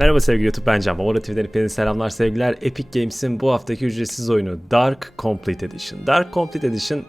Merhaba sevgili YouTube ben Can. Bavara TV'den hepinize selamlar sevgiler. Epic Games'in bu haftaki ücretsiz oyunu Dark Complete Edition. Dark Complete Edition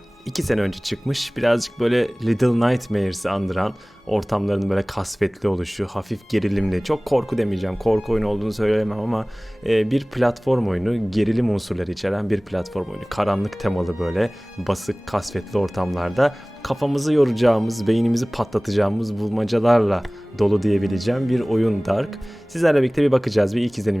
2 sene önce çıkmış. Birazcık böyle Little Nightmares'ı andıran ortamların böyle kasvetli oluşu, hafif gerilimli. Çok korku demeyeceğim. Korku oyunu olduğunu söyleyemem ama e, bir platform oyunu, gerilim unsurları içeren bir platform oyunu. Karanlık temalı böyle basık, kasvetli ortamlarda kafamızı yoracağımız, beynimizi patlatacağımız bulmacalarla dolu diyebileceğim bir oyun Dark. Sizlerle birlikte bir bakacağız, bir ilk izlenim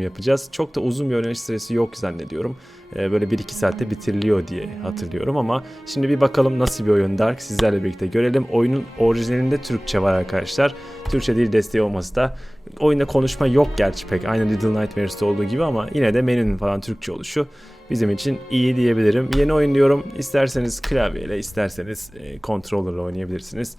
yapacağız. Çok da uzun bir oynanış süresi yok zannediyorum. Ee, böyle 1-2 saatte bitiriliyor diye hatırlıyorum ama şimdi bir bakalım nasıl bir oyun Dark sizlerle birlikte görelim. Oyunun orijinalinde Türkçe var arkadaşlar. Türkçe değil desteği olması da oyunda konuşma yok gerçi pek aynı Little Nightmares'te olduğu gibi ama yine de menünün falan Türkçe oluşu bizim için iyi diyebilirim. Yeni oyun diyorum. İsterseniz klavyeyle, isterseniz e, controller'la oynayabilirsiniz.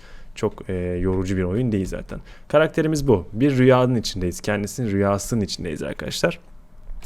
Çok e, yorucu bir oyun değil zaten. Karakterimiz bu. Bir rüyanın içindeyiz. Kendisinin rüyasının içindeyiz arkadaşlar.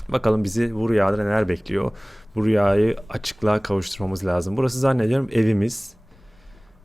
Bakalım bizi bu rüyada neler bekliyor. Bu rüyayı açıklığa kavuşturmamız lazım. Burası zannediyorum evimiz.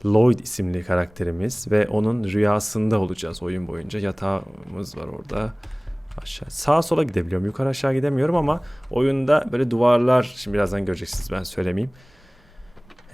Lloyd isimli karakterimiz ve onun rüyasında olacağız oyun boyunca. Yatağımız var orada. Aşağı sağa sola gidebiliyorum. Yukarı aşağı gidemiyorum ama oyunda böyle duvarlar şimdi birazdan göreceksiniz ben söylemeyeyim.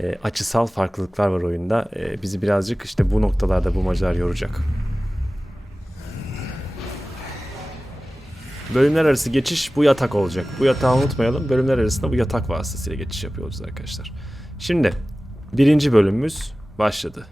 E, açısal farklılıklar var oyunda. E, bizi birazcık işte bu noktalarda bulmacalar yoracak. Bölümler arası geçiş bu yatak olacak. Bu yatağı unutmayalım. Bölümler arasında bu yatak vasıtasıyla geçiş yapıyoruz arkadaşlar. Şimdi birinci bölümümüz başladı.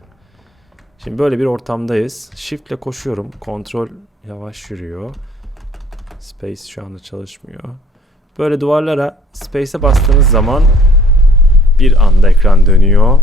Şimdi böyle bir ortamdayız. Shift ile koşuyorum. Kontrol yavaş yürüyor. Space şu anda çalışmıyor. Böyle duvarlara Space'e bastığınız zaman bir anda ekran dönüyor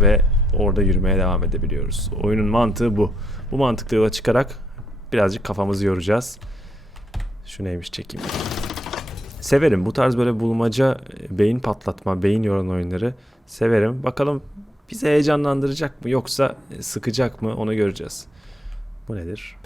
ve orada yürümeye devam edebiliyoruz. Oyunun mantığı bu. Bu mantıkla yola çıkarak birazcık kafamızı yoracağız. Şu neymiş çekeyim. Severim bu tarz böyle bulmaca, beyin patlatma, beyin yoran oyunları severim. Bakalım bizi heyecanlandıracak mı yoksa sıkacak mı onu göreceğiz. Bu nedir?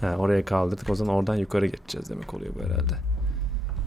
Ha, oraya kaldırdık. O zaman oradan yukarı geçeceğiz demek oluyor bu herhalde.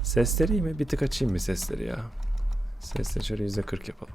Sesleri iyi mi? Bir tık açayım mı sesleri ya? Sesleri şöyle yüzde kırk yapalım.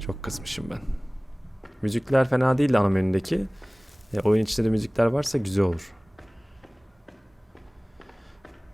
Çok kısmışım ben. Müzikler fena değil ana menüdeki. E, oyun içinde de müzikler varsa güzel olur.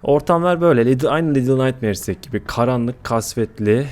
Ortamlar böyle. Little, aynı Little Nightmares'teki gibi karanlık, kasvetli.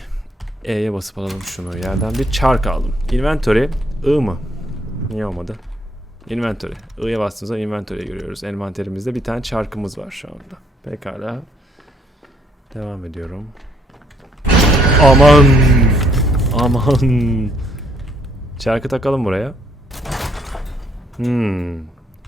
E'ye basıp alalım şunu. Yerden bir çark aldım. Inventory. I mı? Niye olmadı? Inventory. I'ya bastığımızda inventory'e görüyoruz. Envanterimizde bir tane çarkımız var şu anda. Pekala. Devam ediyorum. Aman. Aman. Çarkı takalım buraya. Hmm.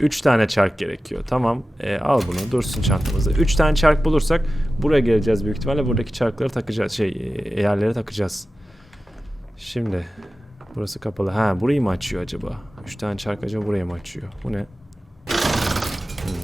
3 tane çark gerekiyor. Tamam. E, al bunu. Dursun çantamızda. 3 tane çark bulursak buraya geleceğiz büyük ihtimalle. Buradaki çarkları takacağız. Şey, e, yerlere takacağız. Şimdi burası kapalı. Ha, burayı mı açıyor acaba? 3 tane çark acaba burayı mı açıyor? Bu ne? Hmm,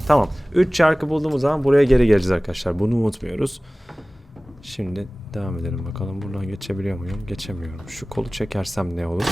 tamam. 3 çarkı bulduğumuz zaman buraya geri geleceğiz arkadaşlar. Bunu unutmuyoruz. Şimdi devam edelim bakalım. Buradan geçebiliyor muyum? Geçemiyorum. Şu kolu çekersem ne olur?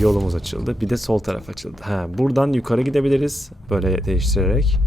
Yolumuz açıldı. Bir de sol taraf açıldı. Ha, buradan yukarı gidebiliriz. Böyle değiştirerek.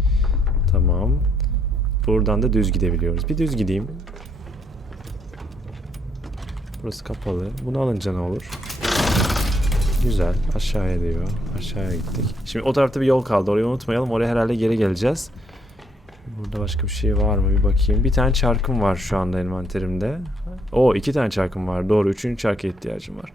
Tamam. Buradan da düz gidebiliyoruz. Bir düz gideyim. Burası kapalı. Bunu alınca ne olur? Güzel. Aşağıya diyor. Aşağıya gittik. Şimdi o tarafta bir yol kaldı. Orayı unutmayalım. Oraya herhalde geri geleceğiz. Burada başka bir şey var mı? Bir bakayım. Bir tane çarkım var şu anda envanterimde. O iki tane çarkım var. Doğru. Üçüncü çarka ihtiyacım var.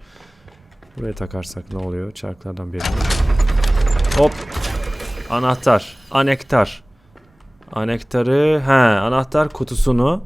Buraya takarsak ne oluyor? Çarklardan birini. Hop. Anahtar. Anektar. Anektarı. He. Anahtar kutusunu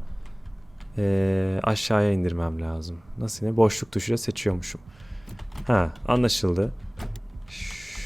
ee, aşağıya indirmem lazım. Nasıl yine? Boşluk tuşuyla seçiyormuşum. Ha. Anlaşıldı.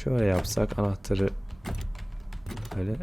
Şöyle yapsak anahtarı böyle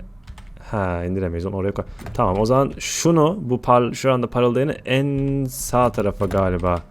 Ha indiremeyiz onu oraya koy. Tamam o zaman şunu bu par şu anda parıldayanı en sağ tarafa galiba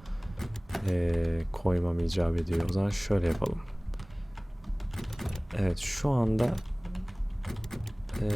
ee, koymam icap ediyor. O zaman şöyle yapalım. Evet şu anda ee,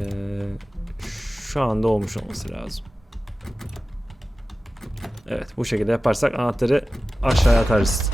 şu anda olmuş olması lazım. Evet bu şekilde yaparsak anahtarı aşağıya atarız.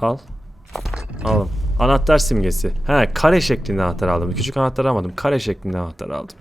Al. Alım. Anahtar simgesi. He kare şeklinde anahtar aldım. Küçük anahtar almadım. Kare şeklinde anahtar aldım.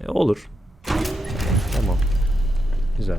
E, olur. Tamam. Güzel.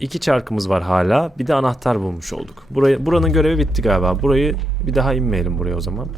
İki çarkımız var hala. Bir de anahtar bulmuş olduk. Burayı, buranın görevi bitti galiba. Burayı bir daha inmeyelim buraya o zaman.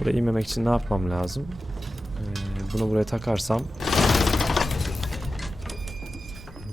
Buraya inmemek için ne yapmam lazım? Ee, bunu buraya takarsam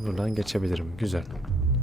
buradan geçebilirim. Güzel.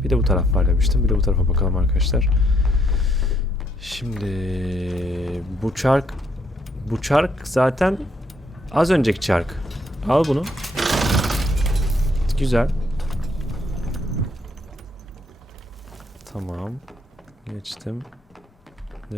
Bir de bu taraf var demiştim. Bir de bu tarafa bakalım arkadaşlar. Şimdi bu çark bu çark zaten az önceki çark. Al bunu. Güzel. Tamam. Geçtim. Ee,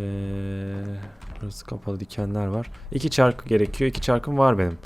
burası kapalı dikenler var. İki çark gerekiyor. İki çarkım var benim.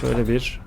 Şöyle bir.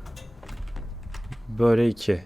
Böyle iki.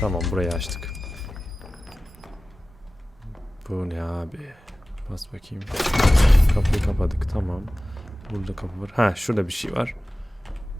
Tamam burayı açtık. Bu ne abi? Bas bakayım. Kapıyı kapadık tamam. Burada kapı var. Ha şurada bir şey var.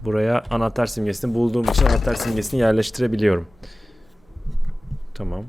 Buraya anahtar simgesini bulduğum için anahtar simgesini yerleştirebiliyorum. Tamam.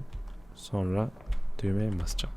Sonra düğmeye mi basacağım?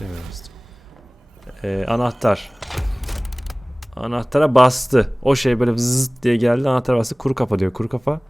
Düğmeye bastım. Ee, anahtar. Anahtara bastı. O şey böyle zıt diye geldi. Anahtar bastı. Kuru kafa diyor. Kuru kafa.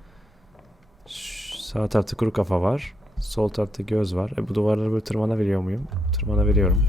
Şu sağ tarafta kuru kafa var. Sol tarafta göz var. E bu duvarları böyle tırmanabiliyor muyum? Tırmanabiliyorum.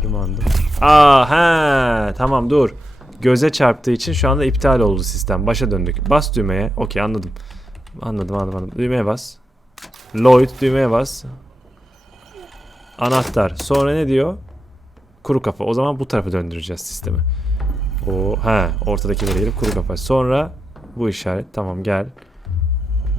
Tırmandım. Aa he tamam dur. Göze çarptığı için şu anda iptal oldu sistem. Başa döndük. Bas düğmeye. Okey anladım. Anladım anladım anladım. Düğmeye bas. Lloyd düğmeye bas. Anahtar. Sonra ne diyor? Kuru kafa. O zaman bu tarafa döndüreceğiz sistemi. O ha ortadaki böyle gelip kuru kafa. Sonra bu işaret. Tamam gel.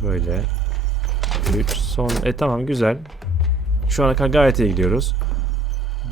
Böyle. 3 son. E tamam güzel. Şu ana kadar gayet iyi gidiyoruz.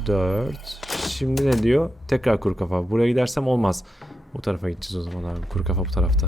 4. Şimdi ne diyor? Tekrar kuru kafa. Buraya gidersem olmaz. Bu tarafa gideceğiz o zaman abi. Kuru kafa bu tarafta.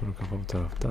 Kuru kafa bu tarafta.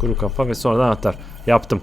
Kuru kafa ve sonra anahtar. Yaptım.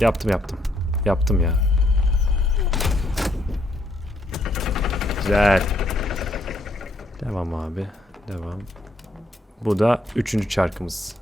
Yaptım yaptım. Yaptım ya. Güzel. Devam abi. Devam. Bu da üçüncü çarkımız.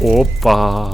Hoppa.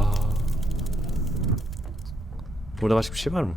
Burada başka bir şey var mı?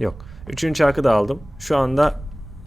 Yok. Üçüncü çarkı da aldım. Şu anda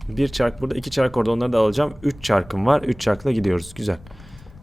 bir çark burada, iki çark orada. Onları da alacağım. Üç çarkım var. Üç çarkla gidiyoruz. Güzel.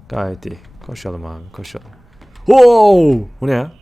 Gayet iyi. Koşalım abi, koşalım. Wow! Bu ne ya?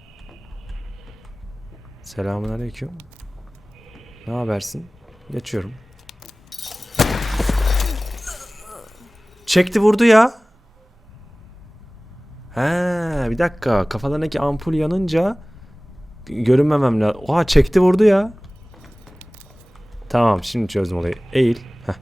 Selamun aleyküm. Ne habersin? Geçiyorum. Çekti vurdu ya. He, bir dakika. Kafalarındaki ampul yanınca görünmemem lazım. Oha çekti vurdu ya. Tamam şimdi çözdüm olayı. Eğil. Heh.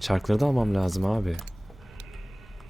Çarkları da almam lazım abi.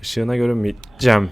Işığına görünmeyeceğim.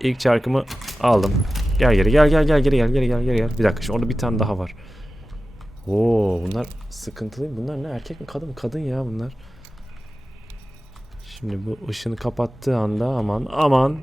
İlk çarkımı aldım. Gel geri gel gel gel geri gel geri gel geri gel. Bir dakika şimdi orada bir tane daha var. Oo bunlar sıkıntılı. Bunlar ne erkek mi kadın mı? Kadın ya bunlar. Şimdi bu ışını kapattığı anda aman aman.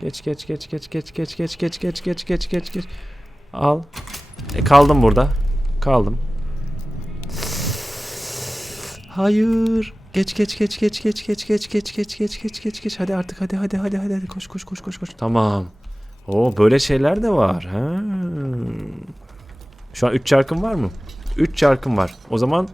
Geç geç geç geç geç geç geç geç geç geç geç geç geç. Al. E kaldım burada. Kaldım. Hayır. Geç geç geç geç geç geç geç geç geç geç geç geç geç hadi artık hadi hadi hadi hadi hadi koş koş koş koş koş. Tamam. Oo böyle şeyler de var. Ha. Şu an 3 çarkım var mı? 3 çarkım var. O zaman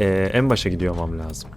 eee, en başa gidiyor olmam lazım.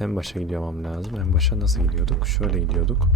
En başa gidiyor olmam lazım. En başa nasıl gidiyorduk? Şöyle gidiyorduk.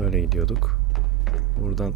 Böyle gidiyorduk. Buradan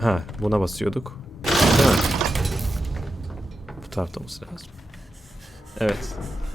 ha buna basıyorduk. Bu tarafta olması lazım. Evet.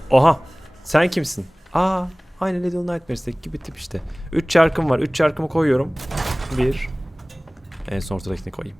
Oha. Sen kimsin? Aa, aynı Little Nightmares'teki gibi tip işte. 3 çarkım var. 3 çarkımı koyuyorum. 1 En son ortadakini koyayım.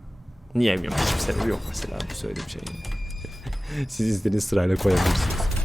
Niye bilmiyorum. Hiçbir sebebi yok mesela bu söylediğim şeyin. Siz istediğiniz sırayla koyabilirsiniz.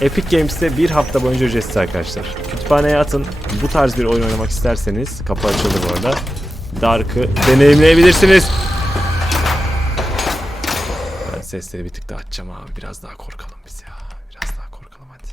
Epic Games'te bir hafta boyunca ücretsiz arkadaşlar. Kütüphaneye atın. Bu tarz bir oyun oynamak isterseniz kapı açıldı bu arada. Dark'ı deneyimleyebilirsiniz. Ben sesleri bir tık daha açacağım abi. Biraz daha korkalım biz ya. Biraz daha korkalım hadi.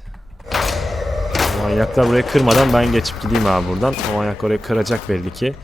Manyaklar burayı kırmadan ben geçip gideyim abi buradan. O manyak orayı kıracak belli ki.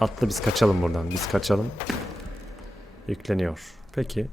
Atla biz kaçalım buradan. Biz kaçalım. Yükleniyor. Peki.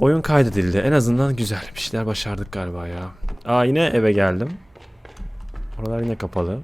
Oyun kaydedildi. En azından güzel. Bir şeyler başardık galiba ya. Aa yine eve geldim. Oralar yine kapalı.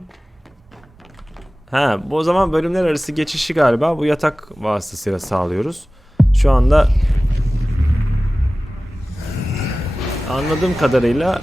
Ha bu o zaman bölümler arası geçişi galiba bu yatak vasıtasıyla sağlıyoruz. Şu anda anladığım kadarıyla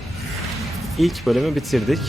ilk bölümü bitirdik.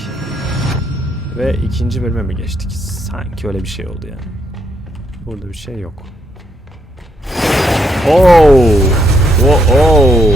Ve ikinci bölüme mi geçtik? Sanki öyle bir şey oldu yani. Burada bir şey yok. Oo. O o.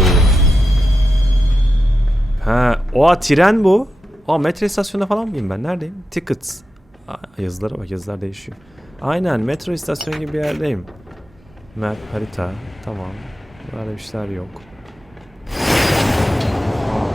Ha, oha tren bu. Aa metro istasyonunda falan mıyım ben? Neredeyim? Tickets. Aa, yazılara bak yazılar değişiyor. Aynen metro istasyonu gibi bir yerdeyim. Map, harita. Tamam. Burada bir şeyler yok.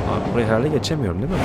Aa, buraya herhalde geçemiyorum değil mi?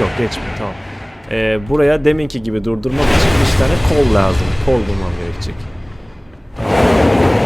Yok geçmiyor tamam. Ee, buraya deminki gibi durdurmak için bir tane kol lazım. Kol bulmam gerekecek.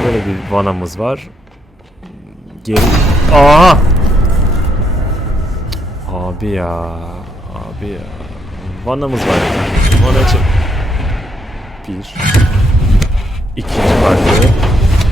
Böyle bir vanamız var. Geri... Aa! Abi ya. Abi ya. Vanamız var tane. Vana. Bir. İkinci farklı.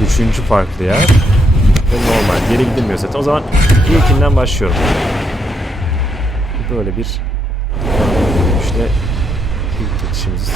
Üçüncü farklı yer. Ve normal. Geri gidilmiyor zaten. O zaman ilkinden başlıyorum. Böyle bir işte ilk geçişimizi.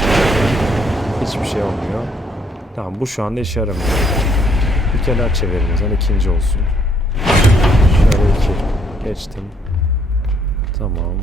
Hiçbir şey olmuyor. Tamam bu şu anda işe yaramıyor. Bir çevirelim o zaman ikinci olsun. Şöyle iki. Geçtim. Tamam.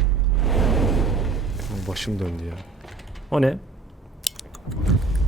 Başım döndü ya. O ne?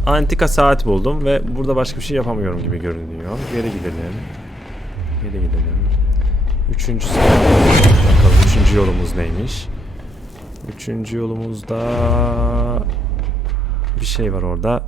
Antika saat buldum ve burada başka bir şey yapamıyorum gibi görünüyor. Geri gidelim. Geri gidelim. Üçüncü saat. Bakalım üçüncü yolumuz neymiş? Üçüncü yolumuzda bir şey var orada.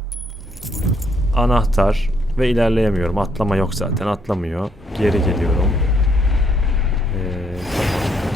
Anahtar ve ilerleyemiyorum. Atlama yok zaten. Atlamıyor. Geri geliyorum.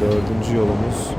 Dördüncü yolumuz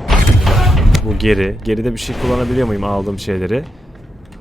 bu geri. Geride bir şey kullanabiliyor muyum aldığım şeyleri?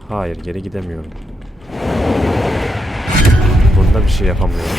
Hayır geri gidemiyorum. Bunda bir şey yapamıyorum.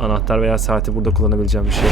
Anahtar veya saati burada kullanabileceğim bir şey?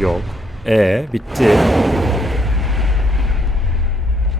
Yok. E bitti.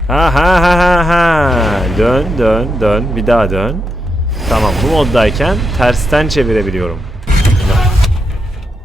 Ha ha ha ha ha. Dön dön dön. Bir daha dön. Tamam bu moddayken tersten çevirebiliyorum.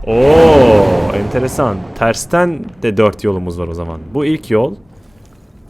Oo, enteresan. Tersten de dört yolumuz var o zaman. Bu ilk yol.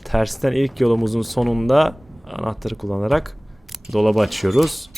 Tersten ilk yolumuzun sonunda anahtarı kullanarak dolabı açıyoruz.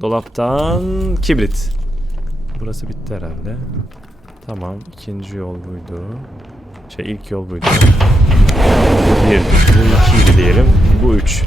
Dolaptan kibrit. Burası bitti herhalde. Tamam, ikinci yol buydu. Şey ilk yol buydu. Bu bir, bu ikiydi diyelim. Bu üç.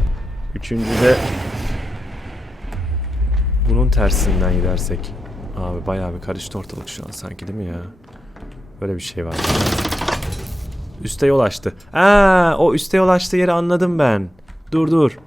Üçüncü de bunun tersinden gidersek. Abi bayağı bir karıştı ortalık şu an sanki değil mi ya? Böyle bir şey var. Üste yol açtı. Aa, o üste yol açtığı yeri anladım ben. Dur dur.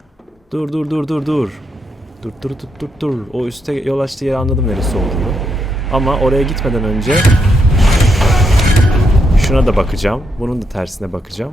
Dur dur dur dur dur. Dur dur dur dur dur. O üste yol açtığı yeri anladım neresi olduğunu. Ama oraya gitmeden önce şuna da bakacağım. Bunun da tersine bakacağım.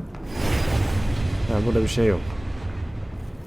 Yani burada bir şey yok.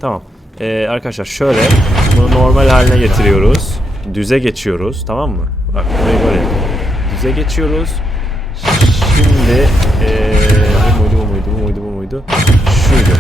Tamam. Ee, arkadaşlar şöyle bunu normal haline getiriyoruz. Düze geçiyoruz. Tamam mı? Bak burayı böyle. Düze geçiyoruz. Şimdi ee, bu muydu bu muydu bu muydu bu muydu? Şuydu.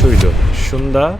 Şuydu. Şunda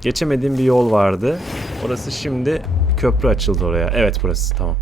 geçemediğim bir yol vardı. Orası şimdi köprü açıldı oraya. Evet burası tamam.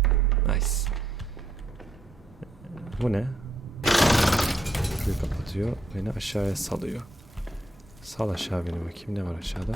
Nice. Bu ne? Köprüyü kapatıyor. Beni aşağıya salıyor. Sal aşağı beni bakayım ne var aşağıda.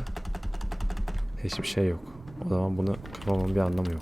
Hiçbir şey yok. O zaman bunu kapamamın bir anlamı yok.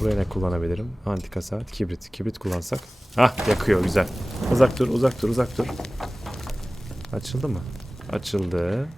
Buraya ne kullanabilirim? Antika saat, kibrit. Kibrit kullansak. Hah yakıyor güzel. Uzak dur, uzak dur, uzak dur. Açıldı mı? Açıldı.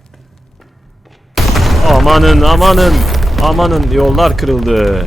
Amanın, amanın. Amanın yollar kırıldı.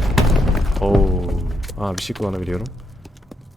Oo. Aa bir şey kullanabiliyorum.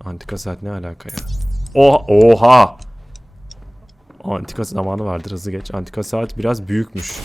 Antika saat ne alaka ya? Oha! Oha! Antika zamanı vardır hızlı geç. Antika saat biraz büyükmüş.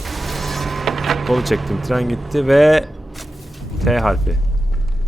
Kolu çektim. Tren gitti ve T harfi.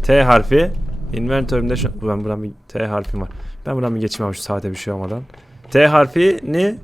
T harfi. Inventörümde şu... Ben buradan bir T harfim var. Ben buradan bir abi şu saate bir şey olmadan. T harfini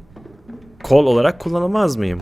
kol olarak kullanamaz mıyım?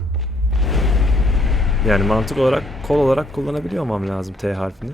Yani mantık olarak kol olarak kullanabiliyor olmam lazım T harfini.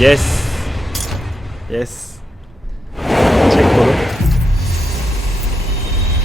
Yes. Yes. Çek kolu.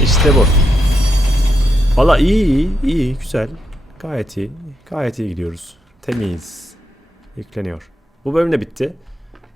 İşte bu. Valla iyi iyi iyi güzel. Gayet iyi. Gayet iyi gidiyoruz. Temiz. Yükleniyor. Bu bölüm de bitti.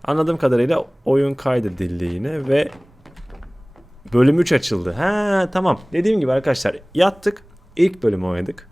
Anladığım kadarıyla oyun kaydedildi yine ve bölüm 3 açıldı. Ha tamam. Dediğim gibi arkadaşlar yattık. İlk bölümü oynadık.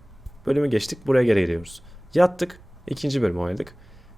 Bölümü geçtik. Buraya geri geliyoruz. Yattık. ikinci bölümü oynadık.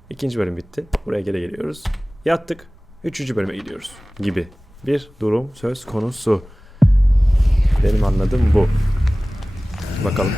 İkinci bölüm bitti. Buraya geri geliyoruz. Yattık. Üçüncü bölüme gidiyoruz. Gibi bir durum söz konusu. Benim anladığım bu. Bakalım.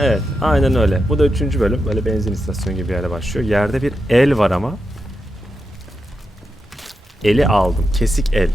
Evet aynen öyle. Bu da üçüncü bölüm. Böyle benzin istasyonu gibi bir yere başlıyor. Yerde bir el var ama. Eli aldım. Kesik el.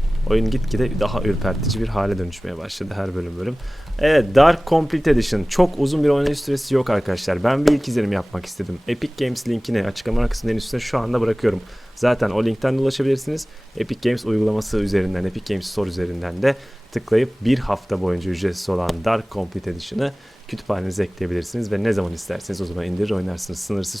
Oyun gitgide daha ürpertici bir hale dönüşmeye başladı her bölüm bölüm. Evet Dark Complete Edition. Çok uzun bir oynayış süresi yok arkadaşlar. Ben bir ilk izlenim yapmak istedim. Epic Games linkini açıklama kısmının en üstüne şu anda bırakıyorum. Zaten o linkten de ulaşabilirsiniz. Epic Games uygulaması üzerinden, Epic Games Store üzerinden de tıklayıp bir hafta boyunca ücretsiz olan Dark Complete Edition'ı kütüphanenize ekleyebilirsiniz ve ne zaman isterseniz o zaman indirir oynarsınız. Sınırsız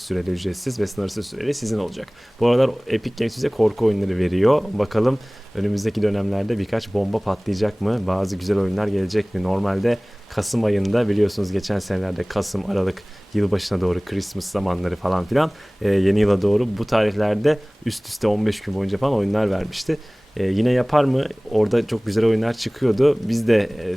süreli ücretsiz ve sınırsız süreli sizin olacak. Bu aralar Epic Games bize korku oyunları veriyor. Bakalım önümüzdeki dönemlerde birkaç bomba patlayacak mı? Bazı güzel oyunlar gelecek mi? Normalde Kasım ayında biliyorsunuz geçen senelerde Kasım, Aralık, yılbaşına doğru Christmas zamanları falan filan e, yeni yıla doğru bu tarihlerde üst üste 15 gün boyunca falan oyunlar vermişti. E, yine yapar mı? Orada çok güzel oyunlar çıkıyordu. Biz de e,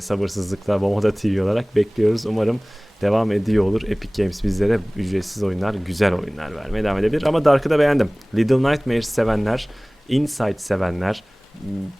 sabırsızlıkla Bomoda TV olarak bekliyoruz. Umarım devam ediyor olur. Epic Games bizlere ücretsiz oyunlar, güzel oyunlar vermeye devam edebilir. Ama Dark'ı da beğendim. Little Nightmares sevenler, Inside sevenler,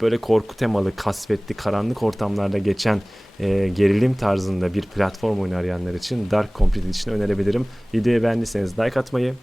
böyle korku temalı, kasvetli, karanlık ortamlarda geçen e, gerilim tarzında bir platform oyunu arayanlar için Dark Complete Edition'ı önerebilirim. Videoyu beğendiyseniz like atmayı,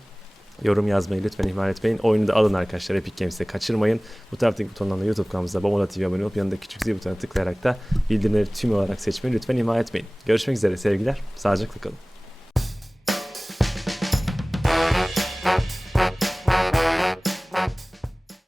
yorum yazmayı lütfen ihmal etmeyin. Oyunu da alın arkadaşlar Epic Games'te kaçırmayın. Bu taraftaki butondan da YouTube kanalımıza Bomoda TV abone olup yanındaki küçük zil butonuna tıklayarak da bildirimleri tüm olarak seçmeyi lütfen ihmal etmeyin. Görüşmek üzere sevgiler. Sağlıcakla kalın.